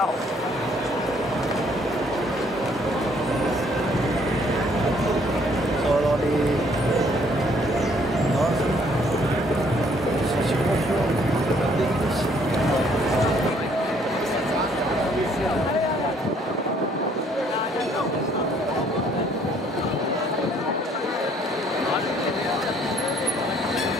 out. So, the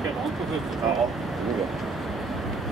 Möglichkeit ausgerüstet. Ja, auch. Entschuldigung.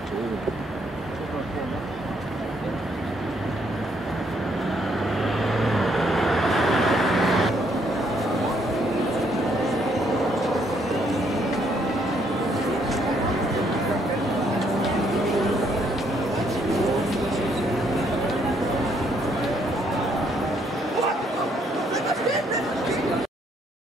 Entschuldigung.